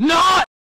No,